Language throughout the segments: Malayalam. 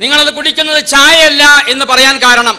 നിങ്ങളത് കുടിക്കുന്നത് ചായയല്ല എന്ന് പറയാൻ കാരണം.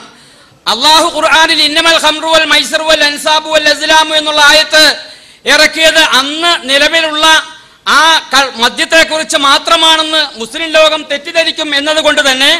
അള്ളാഹു ഖുർആാനിൽ ഇന്നമൽ ഹംറുവൽ മൈസറുവൽ അൻസാബുവൽ വൽ അൻസാബു വൽ അസ്ലാമു എന്നുള്ള ആയത്ത് ഇറക്കിയത് അന്ന് നിലവിലുള്ള ആ മദ്യത്തെക്കുറിച്ച് മാത്രമാണെന്ന് മുസ്ലിം ലോകം തെറ്റിദ്ധരിക്കും എന്നതുകൊണ്ട് തന്നെ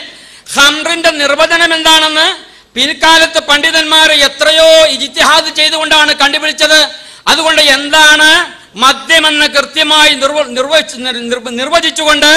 ഹംറിന്റെ നിർവചനം എന്താണെന്ന് പിൽക്കാലത്ത് പണ്ഡിതന്മാർ എത്രയോ ഇജിത്തിഹാദ് ചെയ്തുകൊണ്ടാണ് കണ്ടുപിടിച്ചത്. അതുകൊണ്ട് എന്താണ് മദ്യമെന്ന് കൃത്യമായി നിർവ നിർവചിച്ച് നിർ- നിർവചിച്ചുകൊണ്ട്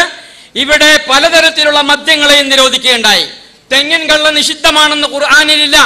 ഇവിടെ പലതരത്തിലുള്ള മദ്യങ്ങളെയും നിരോധിക്കുകയുണ്ടായി. തെങ്ങിൻ കള്ള നിഷിദ്ധമാണെന്ന് ഖുർആാനിലില്ല.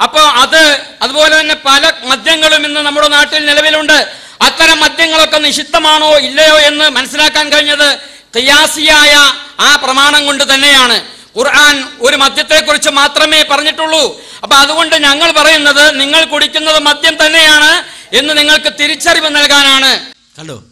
അപ്പോൾ അത് അതുപോലെ തന്നെ പല മദ്യങ്ങളും ഇന്ന് നമ്മുടെ നാട്ടിൽ നിലവിലുണ്ട്. അത്തരം മദ്യങ്ങളൊക്കെ നിഷിദ്ധമാണോ ഇല്ലയോ എന്ന് മനസ്സിലാക്കാൻ കഴിഞ്ഞത് ഖിയാസിയായ ആ പ്രമാണം കൊണ്ട് തന്നെയാണ്. ഖുർആൻ ഒരു മദ്യത്തെക്കുറിച്ച് മാത്രമേ പറഞ്ഞിട്ടുള്ളൂ. അപ്പൊ അതുകൊണ്ട് ഞങ്ങൾ പറയുന്നത് നിങ്ങൾ കുടിക്കുന്നത് മദ്യം തന്നെയാണ് എന്ന് നിങ്ങൾക്ക് തിരിച്ചറിവ് നൽകാനാണ്. കണ്ടോ?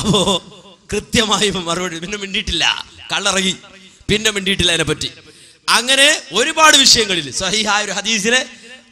അപ്പോ കൃത്യമായി മറുപടി പിന്നെ മിണ്ടിയിട്ടില്ല. കള്ളറങ്ങി. പിന്നെ മിണ്ടിയിട്ടില്ല അതിനെ പറ്റി അങ്ങനെ ഒരുപാട് വിഷയങ്ങളിൽ സഹിഹായ ഒരു ഹദീസിനെ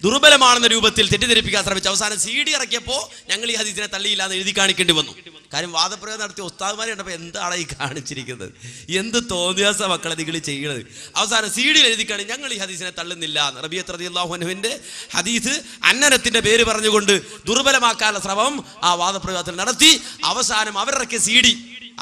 ദുർബലമാണെന്ന രൂപത്തിൽ തെറ്റിദ്ധരിപ്പിക്കാൻ ശ്രമിച്ചു അവസാനം സി ഡി ഇറക്കിയപ്പോൾ ഞങ്ങൾ ഈ ഹദീസിനെ തള്ളിയില്ല എന്ന് എഴുതി കാണിക്കേണ്ടി വന്നു. കാര്യം വാദപ്രയോഗം നടത്തിയ ഉസ്താദ്മാരെ കണ്ടപ്പോൾ എന്താണ് ഈ കാണിച്ചിരിക്കുന്നത്? എന്ത് തോന്നിയാസ മക്കളെ നിങ്ങൾ ചെയ്യണത്? അവസാനം സി ഡിയിൽ എഴുതി കാണി ഞങ്ങൾ ഈ ഹദീസിനെ തള്ളുന്നില്ല എന്ന്. റബിയത്ത് അള്ളാഹുനുവിന്റെ ഹദീസ് അന്നനത്തിന്റെ പേര് പറഞ്ഞുകൊണ്ട് ദുർബലമാക്കാനുള്ള ശ്രമം ആ വാദപ്രയോഗത്തിൽ നടത്തി. അവസാനം അവരിറക്കിയ സി ഡി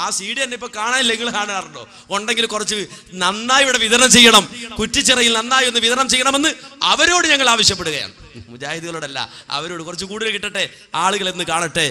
ആ സി ഡി തന്നെ ഇപ്പൊ കാണാനില്ല നിങ്ങൾ കാണാറുണ്ടോ ഉണ്ടെങ്കിൽ കുറച്ച് നന്നായി ഇവിടെ വിതരണം ചെയ്യണം. കുറ്റിച്ചിറയിൽ നന്നായി ഒന്ന് വിതരണം ചെയ്യണമെന്ന് അവരോട് ഞങ്ങൾ ആവശ്യപ്പെടുകയാണ്. മുജാഹിദുകളോടല്ല അവരോട് കുറച്ച് കൂടുതൽ കിട്ടട്ടെ ആളുകൾ എന്ന് കാണട്ടെ.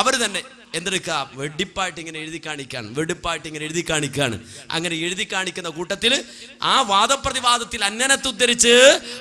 അവർ തന്നെ എന്തെടുക്കുക വെടിപ്പായിട്ട് ഇങ്ങനെ എഴുതി കാണിക്കാൻ വെടിപ്പായിട്ട് ഇങ്ങനെ എഴുതി കാണിക്കാണ്. അങ്ങനെ എഴുതി കാണിക്കുന്ന കൂട്ടത്തിൽ ആ വാദപ്രതിവാദത്തിൽ അന്നനത്തുദ്ധരിച്ച്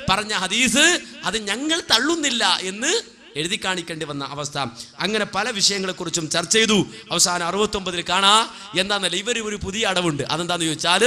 പറഞ്ഞ ഹദീസ് അത് ഞങ്ങൾ തള്ളുന്നില്ല എന്ന് എഴുതി കാണിക്കേണ്ടി വന്ന അവസ്ഥ. അങ്ങനെ പല വിഷയങ്ങളെക്കുറിച്ചും ചർച്ച ചെയ്തു. അവസാനം അറുപത്തൊമ്പതിൽ കാണാ എന്താന്നല്ല ഇവർ ഒരു പുതിയ അടവുണ്ട്. അതെന്താന്ന് ചോദിച്ചാൽ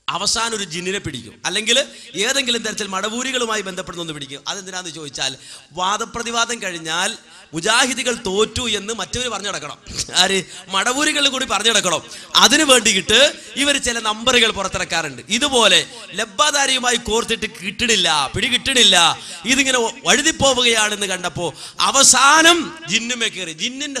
അവസാനം ഒരു ജിന്നിനെ പിടിക്കും. അല്ലെങ്കിൽ ഏതെങ്കിലും തരത്തിൽ മടവൂരികളുമായി ബന്ധപ്പെടുന്നൊന്ന് പിടിക്കും. അതെന്തിനാന്ന് ചോദിച്ചാൽ വാദപ്രതിവാദം കഴിഞ്ഞാൽ മുജാഹിദികൾ തോറ്റു എന്ന് മറ്റവർ പറഞ്ഞു നടക്കണം. ആര്? മടവൂരികൾ കൂടി പറഞ്ഞു നടക്കണം. അതിനു വേണ്ടിയിട്ട് ഇവർ ചില നമ്പറുകൾ പുറത്തിറക്കാറുണ്ട്. ഇതുപോലെ ലബ്ബാധാരിയുമായി കോർത്തിട്ട് കിട്ടണില്ല പിടി കിട്ടണില്ല ഇതിങ്ങനെ വഴുതിപ്പോവുകയാണെന്ന് കണ്ടപ്പോൾ അവസാനം ജിന്നുമേ കയറി. ജിന്നിന്റെ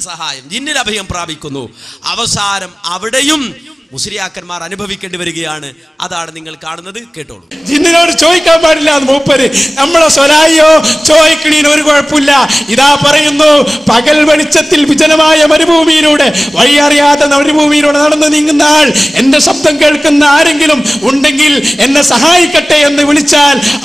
സഹായം ജിന്നിൽ അഭയം പ്രാപിക്കുന്നു. അവസാനം അവിടെയും മുസ്ലിയാക്കന്മാർ അനുഭവിക്കേണ്ടി വരികയാണ്. അതാണ് നിങ്ങൾ കാണുന്നത്. കേട്ടോളൂ. ജിന്നിനോട് ചോദിക്കാൻ പാടില്ല മൂപ്പര്. നമ്മളെ സ്വലായിയോ ചോദിക്കണീന് ഒരു കുഴപ്പമില്ല. ഇതാ പറയുന്നു പകൽ വെളിച്ചത്തിൽ വിജനമായ മരുഭൂമിയിലൂടെ വഴി അറിയാത്ത മരുഭൂമിയിലൂടെ നടന്നു നീങ്ങുന്ന ആൾ എന്റെ ശബ്ദം കേൾക്കുന്ന ആരെങ്കിലും ഉണ്ടെങ്കിൽ എന്നെ സഹായിക്കട്ടെ എന്ന് വിളിച്ചാൽ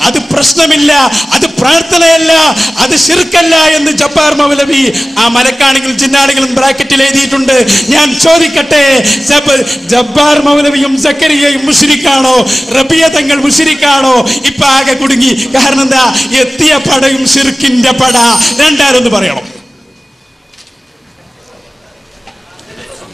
അത് പ്രശ്നമില്ല അത് പ്രാർത്ഥനയല്ല അത് ശിർക്കല്ല എന്ന് ജബ്ബാർ മൗലവി ആ മലക്കാണെങ്കിലും ചിന്നാണെങ്കിലും ബ്രാക്കറ്റിൽ എഴുതിയിട്ടുണ്ട്. ഞാൻ ചോദിക്കട്ടെ ജബ്- ജബ്ബാർ മൗലവിയും സക്കരിയയും മുഷിരിക്കാണോ? റബിയ തങ്ങൾ മുഷിരിക്കാണോ? ഇപ്പൊ ആകെ കുടുങ്ങി. കാരണം എന്താ? എത്തിയ പടയും ഷിർക്കിന്റെ പട. രണ്ടാരൊന്ന് പറയണം.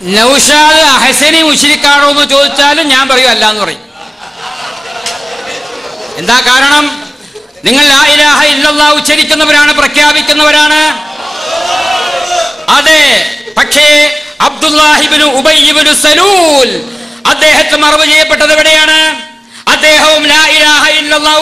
നൗഷാദ് അഹസനി മുഷിരിക്കാണോ എന്ന് ചോദിച്ചാലും ഞാൻ പറയും അല്ല എന്ന് പറയും. എന്താ കാരണം? നിങ്ങൾ ലാ ഇലാഹ ഇല്ലല്ലാ ഉച്ചരിക്കുന്നവരാണ് പ്രഖ്യാപിക്കുന്നവരാണ്. അതെ പക്ഷേ സലൂൽ അദ്ദേഹത്തെ മറവ് ചെയ്യപ്പെട്ടത് എവിടെയാണ്? അദ്ദേഹവും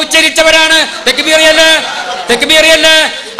ഉച്ചരിച്ചവരാണ്.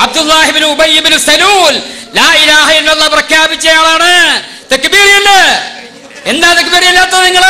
അബ്ദുല്ലാഹിബിനു ഉബയ്യിബിനു സലൂൽ പ്രഖ്യാപിച്ചയാളാണ് എന്താ തെക്ബീറിയല്ലാത്തത് നിങ്ങൾ?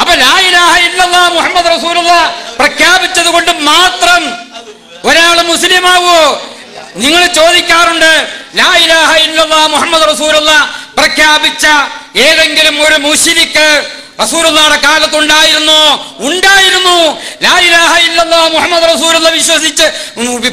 അപ്പൊ ഇലാഹ ഇല്ലല്ലാ മുഹമ്മദ് റസൂലുള്ള പ്രഖ്യാപിച്ചത് കൊണ്ട് മാത്രം നിങ്ങൾ ചോദിക്കാറുണ്ട് മുഹമ്മദ് റസൂലുള്ള പ്രഖ്യാപിച്ച ഏതെങ്കിലും ഒരു മുഷിരിക്ക് റസൂലുള്ളാടെ കാലത്തുണ്ടായിരുന്നു ഉണ്ടായിരുന്നു? മുഹമ്മദ് റസൂലുള്ള വിശ്വസിച്ച്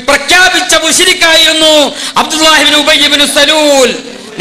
പ്രഖ്യാപിച്ച മുഷിരിക്കായിരുന്നു അബ്ദുല്ലാഹിബിൻ ഉബയ്യബിൻ സലൂൽ.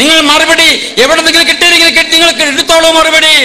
നിങ്ങൾ മറുപടി എവിടെ നിങ്ങൾ കിട്ടിയില്ലെങ്കിൽ കിട്ടി നിങ്ങൾക്ക് എടുത്തോളൂ മറുപടി.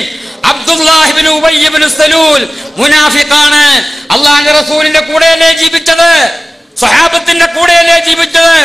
അബ്ദുല്ലാഹിബിൻ ഉബയ്യബിൻ സലൂൽ മുനാഫിഖാണ് അള്ളാഹിന്റെ റസൂലിന്റെ കൂടെയല്ലേ ജീവിച്ചത്? സ്വഹാബത്തിന്റെ കൂടെയല്ലേ ജീവിച്ചത്?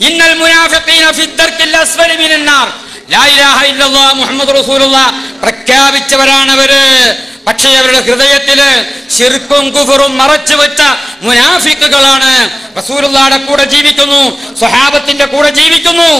ഇന്നൽ മുനാഫിഖീന ഫി ദർക്കിൽ അസ്ഫലി മിനന്നാർ. നാർ ലാ ഇലാഹ ഇല്ലല്ലാഹ് മുഹമ്മദ് റസൂലുള്ളാഹ്. പ്രഖ്യാപിച്ചവരാണ് അവർ. പക്ഷേ അവരുടെ ഹൃദയത്തിൽ ശിർക്കും കുഫറും മറച്ചു വെച്ച മുനാഫിക്കുകളാണ് റസൂലുള്ളാഹിയുടെ കൂടെ ജീവിക്കുന്നു സ്വഹാബത്തിന്റെ കൂടെ ജീവിക്കുന്നു.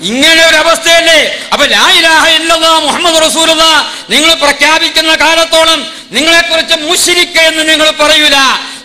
ഇങ്ങനെ ഒരു അവസ്ഥയല്ലേ? അപ്പൊ ലാ ഇലാഹ ഇല്ലല്ലാഹ് മുഹമ്മദ് റസൂലുള്ള നിങ്ങൾ പ്രഖ്യാപിക്കുന്ന കാലത്തോളം നിങ്ങളെ കുറിച്ച് മുഷിരിക്ക എന്ന് നിങ്ങൾ പറയൂല.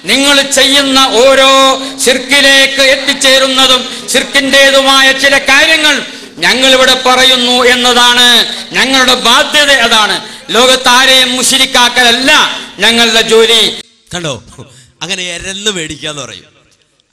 നിങ്ങൾ ചെയ്യുന്ന ഓരോ ശിർക്കിലേക്ക് എത്തിച്ചേരുന്നതും ശിർക്കിന്റെതുമായ ചില കാര്യങ്ങൾ ഞങ്ങളിവിടെ പറയുന്നു എന്നതാണ് ഞങ്ങളുടെ ബാധ്യത അതാണ്. ലോകത്താരെയും മുഷിരിക്കാക്കലല്ല ഞങ്ങളുടെ ജോലി. കണ്ടോ? അങ്ങനെ എരന്ന് മേടിക്കാന്ന് പറയും.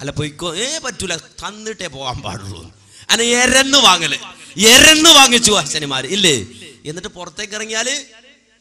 അല്ല പോയിക്കോ ഏ പറ്റൂല തന്നിട്ടേ പോകാൻ പാടുള്ളൂ. അങ്ങനെ എരന്ന് വാങ്ങൽ. എരന്ന് വാങ്ങിച്ചു അച്ഛനുമാര്. ഇല്ലേ? എന്നിട്ട് പുറത്തേക്ക് ഇറങ്ങിയാൽ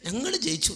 ഞങ്ങൾ ജയിച്ചു.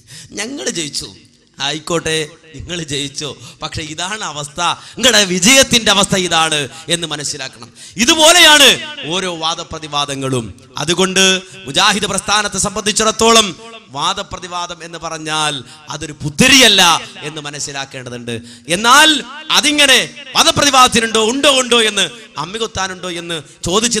ഞങ്ങൾ ജയിച്ചു. ആയിക്കോട്ടെ നിങ്ങൾ ജയിച്ചോ. പക്ഷെ ഇതാണ് അവസ്ഥ. നിങ്ങളുടെ വിജയത്തിന്റെ അവസ്ഥ ഇതാണ് എന്ന് മനസ്സിലാക്കണം. ഇതുപോലെയാണ് ഓരോ വാദപ്രതിവാദങ്ങളും. അതുകൊണ്ട് മുജാഹിദ് പ്രസ്ഥാനത്തെ സംബന്ധിച്ചിടത്തോളം വാദപ്രതിവാദം എന്ന് പറഞ്ഞാൽ അതൊരു പുത്തിരിയല്ല എന്ന് മനസ്സിലാക്കേണ്ടതുണ്ട്. എന്നാൽ അതിങ്ങനെ വാദപ്രതിവാദത്തിനുണ്ടോ ഉണ്ടോ ഉണ്ടോ എന്ന് അമ്മികൊത്താനുണ്ടോ എന്ന് ചോദിച്ചു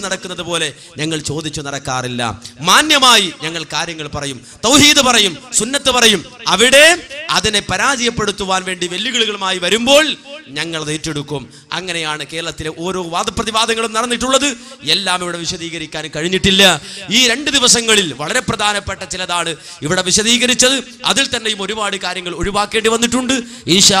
നടക്കുന്നത് പോലെ ഞങ്ങൾ ചോദിച്ചു നടക്കാറില്ല. മാന്യമായി ഞങ്ങൾ കാര്യങ്ങൾ പറയും തൗഹീദ് പറയും സുന്നത്ത് പറയും. അവിടെ അതിനെ പരാജയപ്പെടുത്തുവാൻ വേണ്ടി വെല്ലുവിളികളുമായി വരുമ്പോൾ ഞങ്ങൾ ഏറ്റെടുക്കും. അങ്ങനെയാണ് കേരളത്തിലെ ഓരോ വാദപ്രതിവാദങ്ങളും നടന്നിട്ടുള്ളത്. എല്ലാം ഇവിടെ വിശദീകരിക്കാൻ കഴിഞ്ഞിട്ടില്ല. ഈ രണ്ട് ദിവസങ്ങളിൽ വളരെ പ്രധാനപ്പെട്ട ചിലതാണ് ഇവിടെ വിശദീകരിച്ചത്. അതിൽ തന്നെയും ഒരുപാട് കാര്യങ്ങൾ ഒഴിവാക്കേണ്ടി വന്നിട്ടുണ്ട്. ഈശാ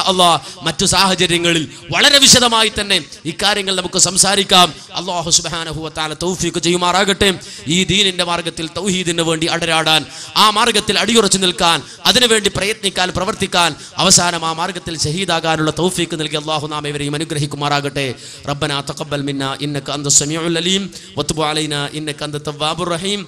അള്ളാ മറ്റു സാഹചര്യങ്ങളിൽ വളരെ വിശദമായി തന്നെ ഇക്കാര്യങ്ങൾ നമുക്ക് സംസാരിക്കാം. അള്ളാഹു സുബാനഹുവത്താല തൗഫീഖ് ചെയ്യുമാറാകട്ടെ. ഈ ദീനിന്റെ മാർഗത്തിൽ തൗഹീദിന് വേണ്ടി അടരാടാൻ ആ മാർഗത്തിൽ അടിയുറച്ചു നിൽക്കാൻ അതിനുവേണ്ടി പ്രയത്നിക്കാൻ പ്രവർത്തിക്കാൻ അവസാനം ആ മാർഗത്തിൽ ഷഹീദാകാനുള്ള തൗഫീഖ് നൽകി അള്ളാഹു നാം ഇവരെയും അനുഗ്രഹിക്കുമാറാകട്ടെ റബ്ബന തഖബ്ബൽ മിന്ന ഇന്നക അന്ത സമീഉൽ അലീം വതുബ് അലൈനാ ഇന്നക അന്ത തവ്വാബുർ റഹീം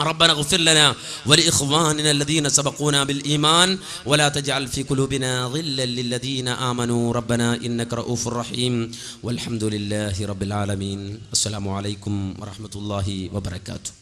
ربنا اغفر لنا ولإخواننا الذين سبقونا بالإيمان ولا تجعل في قلوبنا غلا للذين آمنوا ربنا إنك رؤوف رحيم والحمد لله رب العالمين السلام عليكم ورحمة الله وبركاته